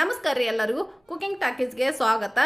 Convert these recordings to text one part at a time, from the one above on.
ನಮಸ್ಕಾರ ರೀ ಎಲ್ಲರಿಗೂ. ಕುಕಿಂಗ್ ಟಾಕೀಸ್ಗೆ ಸ್ವಾಗತ.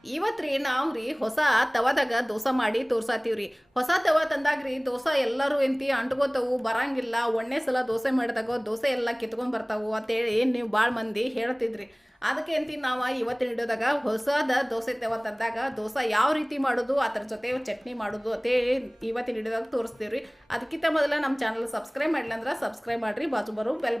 ಇವತ್ತು ರೀ ನಾವು ರೀ ಹೊಸ ತವಾದಾಗ ದೋಸೆ ಮಾಡಿ ತೋರ್ಸಾತೀವಿ ರೀ ಹೊಸ ತವ ತಂದಾಗ ರೀ ದೋಸೆ ಎಲ್ಲರೂ ಎಂತಿ ಅಂಟ್ಕೋತಾವು, ಬರಂಗಿಲ್ಲ. ಒಣ್ಣೆ ಸಲ ದೋಸೆ ಮಾಡಿದಾಗ ದೋಸೆ ಎಲ್ಲ ಕಿತ್ಕೊಂಡು ಬರ್ತಾವು ಅಂತೇಳಿ ನೀವು ಭಾಳ ಮಂದಿ ಹೇಳ್ತಿದ್ರಿ. ಅದಕ್ಕೆ ಅಂತಿ ನಾವು ಇವತ್ತಿನ ಹಿಡಿದಾಗ ಹೊಸದ ದೋಸೆ ತವ ತಂದಾಗ ದೋಸೆ ಯಾವ ರೀತಿ ಮಾಡೋದು, ಅದ್ರ ಜೊತೆ ಚಟ್ನಿ ಮಾಡೋದು ಅಂತೇಳಿ ಇವತ್ತಿನ ಹಿಡಿದಾಗ ತೋರಿಸ್ತೀವಿ ರೀ ಅದಕ್ಕಿಂತ ಮೊದಲು ನಮ್ಮ ಚಾನಲ್ ಸಬ್ಸ್ಕ್ರೈಬ್ ಮಾಡಿಲ್ಲ ಅಂದ್ರೆ ಸಬ್ಸ್ಕ್ರೈಬ್ ಮಾಡಿರಿ, ಬಾಜು ಬರೋ ಬೆಲ್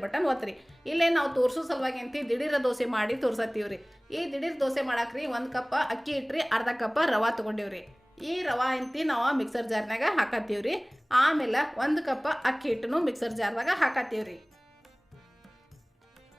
ಬಟನ್ ಒತ್ತಿರಿ ಇಲ್ಲೇ ನಾವು ತೋರಿಸೋ ಸಲುವಾಗಿ ಅಂತಿ ದಿಢೀರ ದೋಸೆ ಮಾಡಿ ತೋರ್ಸತ್ತೀವಿ ರೀ ಈ ದಿಢೀರ್ ದೋಸೆ ಮಾಡಾಕ್ರಿ ಒಂದು ಕಪ್ಪ ಅಕ್ಕಿ ಇಟ್ರಿ, ಅರ್ಧ ಕಪ್ಪ ರವಾ ತೊಗೊಂಡೀವ್ರಿ. ಈ ರವಾ ಅಂತಿ ನಾವು ಮಿಕ್ಸರ್ ಜಾರ್ನಾಗ ಹಾಕತ್ತೀವಿ ರೀ ಆಮೇಲೆ ಒಂದು ಕಪ್ಪ ಅಕ್ಕಿ ಹಿಟ್ಟನ್ನು ಮಿಕ್ಸರ್ ಜಾರ್ದಾಗ ಹಾಕತ್ತೀವಿ ರೀ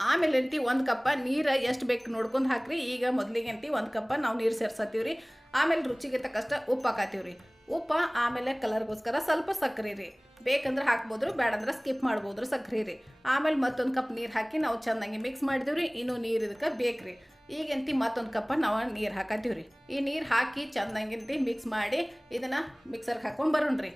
ಆಮೇಲೆ ಅಂತಿ ಒಂದು ಕಪ್ಪ ನೀರು ಎಷ್ಟು ಬೇಕು ನೋಡ್ಕೊಂಡು ಹಾಕ್ರಿ. ಈಗ ಮೊದಲಿಗೆ ಅಂತಿ ಒಂದು ಕಪ್ಪ ನಾವು ನೀರು ಸೇರ್ಸತ್ತೀವಿ ರೀ ಆಮೇಲೆ ರುಚಿಗೆ ತಕ್ಕಷ್ಟು ಉಪ್ಪು ಹಾಕತ್ತೀವಿ ರೀ ಉಪ್ಪು ಆಮೇಲೆ ಕಲರ್ಗೋಸ್ಕರ ಸ್ವಲ್ಪ ಸಕ್ಕರೆ ರೀ. ಬೇಕಂದ್ರೆ ಹಾಕ್ಬೋದ್ರು ಬೇಡಂದ್ರೆ ಸ್ಕಿಪ್ ಮಾಡ್ಬೋದ್ರು ಸಕ್ಕರೆ ರೀ. ಆಮೇಲೆ ಮತ್ತೊಂದು ಕಪ್ ನೀರು ಹಾಕಿ ನಾವು ಚೆನ್ನಾಗಿ ಮಿಕ್ಸ್ ಮಾಡಿದೀವಿ ರೀ ಇನ್ನೂ ನೀರು ಇದಕ್ಕೆ ಬೇಕು ರೀ ಈಗಂತಿ ಮತ್ತೊಂದು ಕಪ್ಪ ನಾವು ನೀರು ಹಾಕತ್ತೀವಿ ರೀ ಈ ನೀರು ಹಾಕಿ ಚೆನ್ನಾಗಿಂತಿ ಮಿಕ್ಸ್ ಮಾಡಿ ಇದನ್ನು ಮಿಕ್ಸರ್ಗೆ ಹಾಕೊಂಡು ಬರೋಣ್ರಿ.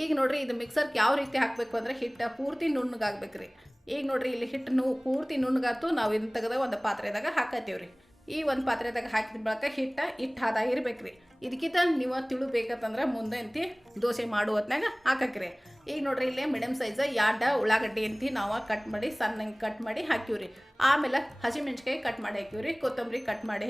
ಈಗ ನೋಡ್ರಿ ಇದು ಮಿಕ್ಸರ್ಗೆ ಯಾವ ರೀತಿ ಹಾಕಬೇಕು ಅಂದ್ರೆ ಹಿಟ್ಟು ಪೂರ್ತಿ ನುಣ್ಣಗಾಗ್ಬೇಕು ರೀ ಈಗ ನೋಡ್ರಿ, ಇಲ್ಲಿ ಹಿಟ್ಟು ನು, ಪೂರ್ತಿ ನುಣ್ಣಗಾತು, ನಾವು ಇದನ್ನ ತೆಗೆದ ಒಂದು ಪಾತ್ರೆದಾಗ ಹಾಕತ್ತೀವ್ರಿ. ಈ ಒಂದು ಪಾತ್ರೆದಾಗ ಹಾಕಿದ ಬಳಿಕ ಹಿಟ್ಟು ಹಿಟ್ಟು ಹದ ಇರ್ಬೇಕು ರೀ ಇದಕ್ಕಿಂತ ನೀವು ತಿಳು ಬೇಕಂತಂದ್ರೆ ಮುಂದೆ ಅಂತಿ ದೋಸೆ ಮಾಡುವ ಹೊತ್ನಾಗ ಹಾಕಕ್ರಿ. ಈಗ ನೋಡ್ರಿ, ಇಲ್ಲೇ ಮೀಡಿಯಮ್ ಸೈಜ್ ಯಾಡ ಉಳ್ಳಾಗಡ್ಡಿ ಅಂತಿ ನಾವು ಕಟ್ ಮಾಡಿ, ಸಣ್ಣಗೆ ಕಟ್ ಮಾಡಿ ಹಾಕಿವ್ರಿ ಆಮೇಲೆ ಹಸಿಮೆಣ್ಸಿಕಾಯಿ ಕಟ್ ಮಾಡಿ ಹಾಕಿವ್ರಿ ಕೊತ್ತಂಬರಿ ಕಟ್ ಮಾಡಿ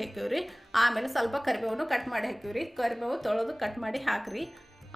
ಹಾಕಿವ್ರಿ ಆಮೇಲೆ ಸ್ವಲ್ಪ ಕರಿಬೇವನ್ನು ಕಟ್ ಮಾಡಿ ಹಾಕಿವ್ರಿ ಕರಿಬೇವು ತೊಳೆದು ಕಟ್ ಮಾಡಿ ಹಾಕ್ರಿ.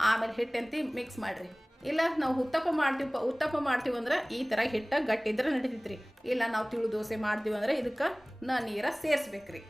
ಆಮೇಲೆ ಹಿಟ್ಟಂತಿ ಮಿಕ್ಸ್ ಮಾಡಿರಿ. ಇಲ್ಲ, ನಾವು ಉತ್ತಪ್ಪ ಮಾಡ್ತೀವಿ ಉತ್ತಪ್ಪ ಮಾಡ್ತೀವಿ ಅಂದ್ರೆ ಈ ಥರ ಹಿಟ್ಟ ಗಟ್ಟಿದ್ರೆ ನಡೀತೈತ್ರಿ. ಇಲ್ಲ, ನಾವು ತಿಳು ದೋಸೆ ಮಾಡ್ತೀವಿ ಅಂದ್ರೆ ಇದಕ್ಕೆ ನಾ, ನೀರ ಸೇರಿಸ್ಬೇಕ್ರಿ.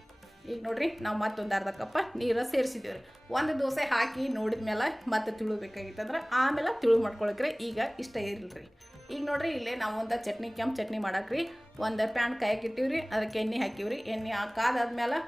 ಈಗ ನೋಡ್ರಿ, ನಾವು ಮತ್ತೊಂದು ಅರ್ಧ ಕಪ್ಪ ನೀರು ಸೇರಿಸಿದ್ದೀವಿ ರೀ ಒಂದು ದೋಸೆ ಹಾಕಿ ನೋಡಿದ ಮೇಲೆ ಮತ್ತೆ ತಿಳು ಬೇಕಾಗಿತ್ತಂದ್ರೆ ಆಮೇಲೆ ತಿಳು ಮಾಡ್ಕೊಳಕ್ರಿ ಈಗ ಇಷ್ಟ ಇರಲ್ರಿ. ಈಗ ನೋಡ್ರಿ, ಇಲ್ಲೇ ನಾವು ಒಂದು ಚಟ್ನಿ, ಕೆಂಪು ಚಟ್ನಿ ಮಾಡಾಕ್ರಿ. ಒಂದು ಪ್ಯಾನ್ ಕಾಯಕ್ಕೆ ಇಟ್ಟಿವ್ರಿ, ಅದಕ್ಕೆ ಎಣ್ಣೆ ಹಾಕಿವ್ರಿ. ಎಣ್ಣೆ ಕಾದಾದ್ಮೇಲೆ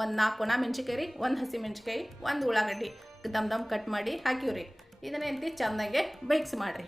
ಒಂದು ನಾಲ್ಕು ಒಣ ಮೆಣ್ಸಿಕಾಯಿ ರೀ, ಒಂದು ಹಸಿ ಮೆಣ್ಸಿಕಾಯಿ ಒಂದು ಉಳ್ಳಾಗಡ್ಡಿ ದಮ್ ದಮ್ ಕಟ್ ಮಾಡಿ ಹಾಕಿವ್ರಿ. ಇದನ್ನ ಎಂತಿ ಚೆನ್ನಾಗಿ ಮಿಕ್ಸ್ ಮಾಡಿರಿ.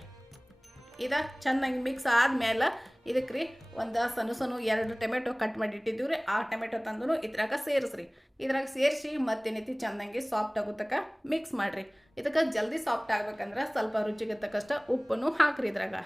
ಇದು ಚೆನ್ನಾಗಿ ಮಿಕ್ಸ್ ಆದಮೇಲೆ ಇದಕ್ಕೆ ರೀ ಒಂದು ಸಣ್ಣ ಸಣ್ಣ ಎರಡು ಟೊಮೆಟೊ ಕಟ್ ಮಾಡಿ ಇಟ್ಟಿದ್ದೀವಿ ರೀ ಆ ಟೊಮೆಟೊ ತಂದು ಇದ್ರಾಗ ಸೇರಿಸ್ರಿ. ಇದ್ರಾಗ ಸೇರಿಸಿ ಮತ್ತೇನೈತಿ ಚೆನ್ನಾಗಿ ಸಾಫ್ಟ್ ಆಗೋ ತಕ್ಕ ಮಿಕ್ಸ್ ಮಾಡಿರಿ. ಇದಕ್ಕೆ ಜಲ್ದಿ ಸಾಫ್ಟ್ ಆಗ್ಬೇಕಂದ್ರೆ ಸ್ವಲ್ಪ ರುಚಿಗೆ ತಕ್ಕಷ್ಟು ಉಪ್ಪನ್ನು ಹಾಕ್ರಿ ಇದ್ರಾಗ.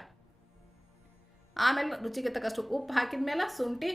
ಆಮೇಲೆ ರುಚಿಗೆ ತಕ್ಕಷ್ಟು ಉಪ್ಪು ಹಾಕಿದ ಮೇಲೆ ಶುಂಠಿ,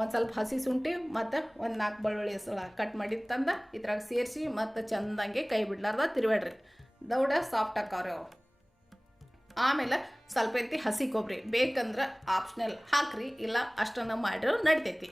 ಒಂದು ಸ್ವಲ್ಪ ಹಸಿ ಶುಂಠಿ ಮತ್ತು ಒಂದು ನಾಲ್ಕು ಬೆಳ್ಳುಳ್ಳಿ ಕಟ್ ಮಾಡಿ ತಂದ ಇದ್ರಾಗ ಸೇರಿಸಿ ಮತ್ತು ಚೆಂದಂಗೆ ಕೈ ಬಿಡ್ಲಾರ್ದ ತಿರುವಾಡ್ರಿ ದೌಡ ಸಾಫ್ಟ್ ಅವು ಆಮೇಲೆ ಸ್ವಲ್ಪ ಐತಿ ಹಸಿ ಕೊಬ್ಬರಿ ಬೇಕಂದ್ರೆ ಆಪ್ಷನಲ್ ಹಾಕ್ರಿ, ಇಲ್ಲ ಅಷ್ಟನ್ನು ಮಾಡಿರೋ ನಡಿತೈತಿ.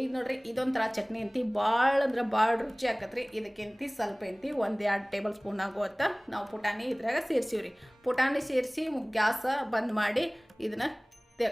ಈಗ ನೋಡ್ರಿ, ಇದೊಂಥರ ಚಟ್ನಿ ಅಂತಿ ಭಾಳ ಅಂದ್ರೆ ಭಾಳ ರುಚಿ ಆಕತ್ರಿ. ಇದಕ್ಕಿಂತಿ ಸ್ವಲ್ಪ ಎಂತಿ ಒಂದು ಎರಡು ಟೇಬಲ್ ಸ್ಪೂನ್ ಆಗುವತ್ತ ನಾವು ಪುಟಾಣಿ ಇದ್ರಾಗ ಸೇರ್ಸೀವಿ ರೀ ಪುಟಾಣಿ ಸೇರಿಸಿ ಗ್ಯಾಸ ಬಂದ್ ಮಾಡಿ ಇದನ್ನ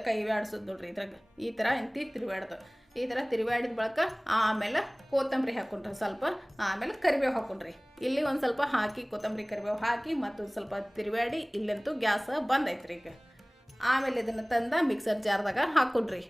ಕೈ ಬ್ಯಾಡ್ಸೋದು ನೋಡ್ರಿ ಇದ್ರಾಗ. ಈ ಥರ ಎಂತಿ ತಿರುವಾಡ್ದು ಈ ಥರ ತಿರುವಾಡಿದ ಬಳಿಕ ಆಮೇಲೆ ಕೊತ್ತಂಬರಿ ಹಾಕೊಂಡ್ರಿ ಸ್ವಲ್ಪ. ಆಮೇಲೆ ಕರಿಬೇವು ಹಾಕೊಂಡ್ರಿ. ಇಲ್ಲಿ ಒಂದು ಸ್ವಲ್ಪ ಹಾಕಿ ಕೊತ್ತಂಬರಿ, ಕರಿಬೇವು ಹಾಕಿ ಮತ್ತೊಂದು ಸ್ವಲ್ಪ ತಿರುವಾಡಿ ಇಲ್ಲಂತೂ ಗ್ಯಾಸ್ ಬಂದೈತ್ರಿ ಈಗ. ಆಮೇಲೆ ಇದನ್ನು ತಂದ ಮಿಕ್ಸರ್ ಜಾರ್ದಾಗ ಹಾಕೊಂಡ್ರಿ.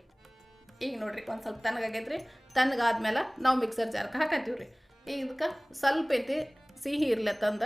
ಈಗ ನೋಡ್ರಿ ಒಂದು ಸ್ವಲ್ಪ ತಣ್ಣಗಾಗೈತ್ರಿ ತಣ್ಣಗಾದ್ಮೇಲೆ ನಾವು ಮಿಕ್ಸರ್ ಜಾರ್ಗೆ ಹಾಕತ್ತೀವಿ ರೀ ಈಗ ಇದಕ್ಕೆ ಸ್ವಲ್ಪ ಐತಿ ಸಿಹಿ ಇರ್ಲತ್ತಂದ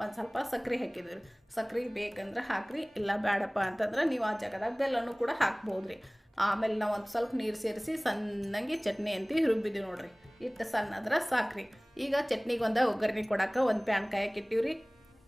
ಒಂದು ಸ್ವಲ್ಪ ಸಕ್ಕರೆ ಹಾಕಿದ್ವಿ ಸಕ್ಕರೆ ಬೇಕಂದ್ರೆ ಹಾಕ್ರಿ, ಇಲ್ಲ ಬೇಡಪ್ಪ ಅಂತಂದ್ರೆ ನೀವು ಆ ಜಾಗದಾಗ ಬೆಲ್ಲನೂ ಕೂಡ ಹಾಕ್ಬೋದು ರೀ ಆಮೇಲೆ ನಾವು ಒಂದು ಸ್ವಲ್ಪ ನೀರು ಸೇರಿಸಿ ಸಣ್ಣಗೆ ಚಟ್ನಿ ಅಂತಿ ರುಬ್ಬಿದ್ದೀವಿ ನೋಡ್ರಿ. ಇಟ್ಟು ಸಣ್ಣದ್ರೆ ಸಾಕ್ರಿ. ಈಗ ಚಟ್ನಿಗೆ ಒಂದು ಒಗ್ಗರಣೆ ಕೊಡಕ್ಕೆ ಒಂದು ಪ್ಯಾನ್ ಕಾಯಕ್ಕೆ ಇಟ್ಟಿವ್ರಿ.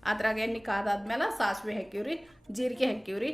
ಅದ್ರಾಗ ಎಣ್ಣೆ ಕಾದಾದ್ಮೇಲೆ ಸಾಸಿವೆ ಹಾಕಿವ್ರಿ ಜೀರಿಗೆ ಹಾಕಿವ್ರಿ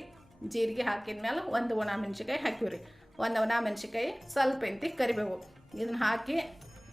ಜೀರಿಗೆ ಹಾಕಿದ್ಮೇಲೆ ಒಂದು ಒಣ ಮೆಣ್ಸಿಕಾಯಿ ಹಾಕಿವ್ರಿ ಒಂದು ಒಣ ಮೆಣಸಿಕಾಯಿ ಸ್ವಲ್ಪ ಎಂತಿ ಕರಿಬೇವು. ಇದನ್ನ ಹಾಕಿ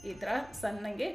ಈ ಥರ ಸಣ್ಣಗೆ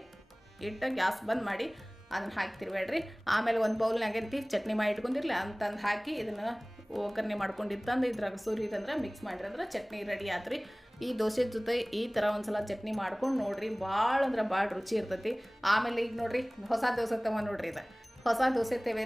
ಇಟ್ಟು ಗ್ಯಾಸ್ ಬಂದ್ ಮಾಡಿ ಅದನ್ನ ಹಾಕ್ತಿರ್ಬೇಡ್ರಿ. ಆಮೇಲೆ ಒಂದು ಬೌಲ್ನಾಗ ಎಂತಿ ಚಟ್ನಿ ಮಾಡಿ ಇಟ್ಕೊಂಡಿರ್ಲಿ ಅಂತಂದು ಹಾಕಿ ಇದನ್ನು ಒಗ್ಗರಣೆ ಮಾಡ್ಕೊಂಡಿತ್ತಂದು ಇದ್ರಾಗ ಸುರಿದಂದ್ರೆ ಮಿಕ್ಸ್ ಮಾಡಿರಂದ್ರೆ ಚಟ್ನಿ ರೆಡಿ ಆತ್ರಿ. ಈ ದೋಸೆ ಜೊತೆ ಈ ಥರ ಒಂದ್ಸಲ ಚಟ್ನಿ ಮಾಡ್ಕೊಂಡು ನೋಡ್ರಿ, ಭಾಳ ಅಂದ್ರೆ ಭಾಳ ರುಚಿ ಇರ್ತೈತಿ. ಆಮೇಲೆ ಈಗ ನೋಡ್ರಿ, ಹೊಸ ದೋಸೆ ತವ ನೋಡ್ರಿ ಇದು ಹೊಸ ದೋಸೆ ತೇವೆ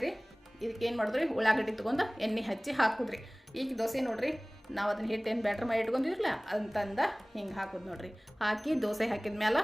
ಇದಕ್ಕೆ ಏನು ಮಾಡಿದ್ರಿ, ಉಳ್ಳಾಗಡ್ಡಿ ತೊಗೊಂಡು ಎಣ್ಣೆ ಹಚ್ಚಿ ಹಾಕುದ್ರಿ. ಈಗ ದೋಸೆ ನೋಡ್ರಿ, ನಾವು ಅದನ್ನ ಹಿಟ್ಟು ಏನು ಬ್ಯಾಟ್ರ್ ಮಾಡಿ ಇಟ್ಕೊಂಡಿರಲ್ಲ ಅಂತಂದ ಹಿಂಗೆ ಹಾಕೋದು ನೋಡ್ರಿ. ಹಾಕಿ ದೋಸೆ ಹಾಕಿದ ಮೇಲೆ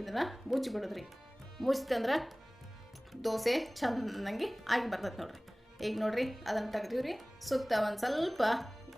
ಇದನ್ನು ಮುಚ್ಚಿ ಮುಚ್ತಂದ್ರೆ ದೋಸೆ ಚೆನ್ನಾಗಿ ಆಗಿ ಬರ್ತೈತೆ ನೋಡ್ರಿ. ಈಗ ನೋಡ್ರಿ, ಅದನ್ನು ತೆಗ್ದೀವ್ರಿ. ಸುತ್ತ ಒಂದು ಸ್ವಲ್ಪ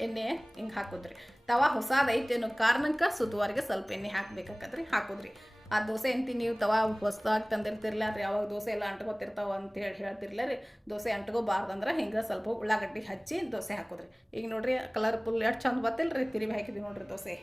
ಎಣ್ಣೆ ಹಿಂಗೆ ಹಾಕೋದ್ರಿ. ತವಾ ಹೊಸದೈತೆ ಅನ್ನೋ ಕಾರಣಕ್ಕೆ ಸುತ್ತುವರೆಗೆ ಸ್ವಲ್ಪ ಎಣ್ಣೆ ಹಾಕ್ಬೇಕಾಕತ್ರಿ, ಹಾಕೋದ್ರಿ. ಆ ದೋಸೆ ಅಂತಿ ನೀವು ತವಾ ಹೊಸದಾಗಿ ತಂದಿರ್ತಿರ್ಲ ರೀ ಯಾವಾಗ ದೋಸೆ ಎಲ್ಲ ಅಂಟ್ಕೋತಿರ್ತಾವ ಅಂತ ಹೇಳಿ ಹೇಳ್ತಿರ್ಲ ರೀ ದೋಸೆ ಅಂಟ್ಕೋಬಾರ್ದಂದ್ರೆ ಹಿಂಗೆ ಸ್ವಲ್ಪ ಉಳ್ಳಾಗಡ್ಡಿ ಹಚ್ಚಿ ದೋಸೆ ಹಾಕೋದ್ರಿ. ಈಗ ನೋಡ್ರಿ ಕಲರ್ಫುಲ್ ಎಷ್ಟು ಚಂದ ಬತ್ತಿಲ್ಲ ರೀ ತಿರುವಿ ಹಾಕಿದ್ವಿ ನೋಡ್ರಿ ದೋಸೆ.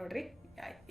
ನೋಡ್ರಿ.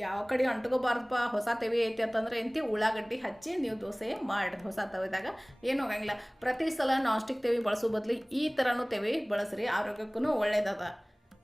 ಯಾವ ಕಡೆ ಅಂಟ್ಕೋಬಾರ್ದಪ್ಪ, ಹೊಸ ತವಿ ಐತಿ ಅಂತಂದ್ರೆ ಎಂತಿ ಉಳ್ಳಾಗಡ್ಡಿ ಹಚ್ಚಿ ನೀವು ದೋಸೆ ಮಾಡಿರಿ ಹೊಸ ತವಿದಾಗ. ಏನು ಹೋಗಂಗಿಲ್ಲ. ಪ್ರತಿ ಸಲ ನಾಸ್ಟಿಕ್ ತವಿ ಬಳಸೋ ಬದಲು ಈ ಥರನೂ ತೆವಿ ಬಳಸ್ರಿ ಆರೋಗ್ಯಕ್ಕೂ ಒಳ್ಳೇದದ.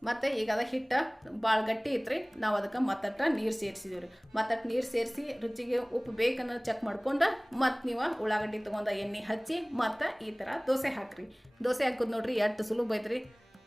ಮತ್ತು ಈಗ ಅದ ಹಿಟ್ಟು ಭಾಳ ಗಟ್ಟಿ ಇತ್ತು ನಾವು ಅದಕ್ಕೆ ಮತ್ತಟ್ಟ ನೀರು ಸೇರಿಸಿದೀವಿ ರೀ ಮತ್ತಟ್ಟು ನೀರು ಸೇರಿಸಿ ರುಚಿಗೆ ಉಪ್ಪು ಬೇಕನ್ನ ಚೆಕ್ ಮಾಡ್ಕೊಂಡು, ಮತ್ತು ನೀವು ಉಳ್ಳಾಗಡ್ಡಿ ತೊಗೊಂಡು ಎಣ್ಣೆ ಹಚ್ಚಿ, ಮತ್ತು ಈ ಥರ ದೋಸೆ ಹಾಕ್ರಿ. ದೋಸೆ ಹಾಕೋದು ನೋಡ್ರಿ ಎಷ್ಟು ಸುಲಭ ಐತ್ರಿ.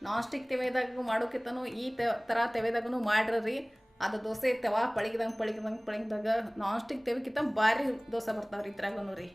ನಾನ್ಸ್ಟಿಕ್ ತೆವೆದಾಗ ಮಾಡೋಕ್ಕಿಂತನೂ ಈ ಥರ ತೆವೆದಾಗೂ ಮಾಡ್ರಿ ಅದು ದೋಸೆ ತವ ಪಳಗಿದಂಗೆ ಪಳಗಿದಂಗೆ ಪಳಗಿದಾಗ ನಾನ್ ಸ್ಟಿಕ್ ತೆವಕ್ಕಿಂತ ಭಾರಿ ದೋಸೆ ಬರ್ತಾವ್ರಿ ಇದ್ರಾಗೂ ರೀ.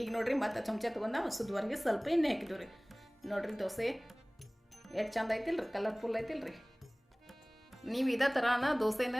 ಈಗ ನೋಡ್ರಿ ಮತ್ತೆ ಚಮಚ ತಗೊಂಡ ಸುದ್ವರೆಗೆ ಸ್ವಲ್ಪ ಎಣ್ಣೆ ಹಾಕಿದ್ವಿ ರೀ ನೋಡ್ರಿ ದೋಸೆ ಎಷ್ಟು ಚಂದ ಐತಿಲ್ಲ ರೀ ಕಲರ್ಫುಲ್ ಐತಿಲ್ಲ ರೀ ನೀವು ಇದೇ ಥರನ ದೋಸೆನ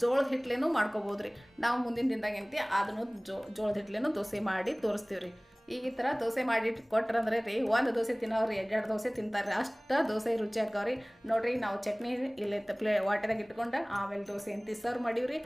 ಜೋಳದ ಹಿಟ್ಲೇನೂ ಮಾಡ್ಕೋಬೋದು ರೀ ನಾವು ಮುಂದಿನ ದಿನದಾಗ ಏನಂತಿ, ಅದನ್ನು ಜೋ, ಜೋಳದ ಹಿಟ್ಲೇನೂ ದೋಸೆ ಮಾಡಿ ತೋರಿಸ್ತೀವಿ ರೀ ಈಗ ಈ ಥರ ದೋಸೆ ಮಾಡಿಟ್ಟು ಕೊಟ್ರಂದ್ರೆ ರೀ, ಒಂದು ದೋಸೆ ತಿನ್ನೋರು ಎರಡೆರಡು ದೋಸೆ ತಿಂತಾರೆ, ಅಷ್ಟು ದೋಸೆ ರುಚಿ ಹಾಕವ್ರಿ ನೋಡ್ರಿ ನಾವು ಚಟ್ನಿ ಇಲ್ಲಿ ಪ್ಲೇ ವಾಟೆದಾಗ ಇಟ್ಕೊಂಡು, ಆಮೇಲೆ ದೋಸೆ ಅಂತಿ ಸರ್ವ್ ಮಾಡೀವ್ರಿ.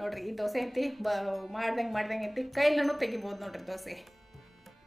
ನೋಡ್ರಿ ಈ ದೋಸೆ ಅಂತಿ ಬ ಮಾಡ್ದಂಗೆ ಮಾಡ್ದಂಗೆ ಅಂತಿ ಕೈಲೂ ತೆಗಿಬೋದು ನೋಡ್ರಿ ದೋಸೆ.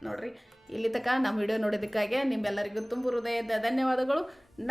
ನೋಡ್ರಿ ಇಲ್ಲಿ ತನಕ ನಮ್ಮ ವಿಡಿಯೋ ನೋಡೋದಕ್ಕಾಗಿ ನಿಮ್ಮೆಲ್ಲರಿಗೂ ತುಂಬ ಹೃದಯದ ಧನ್ಯವಾದಗಳು.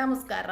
ನಮಸ್ಕಾರ.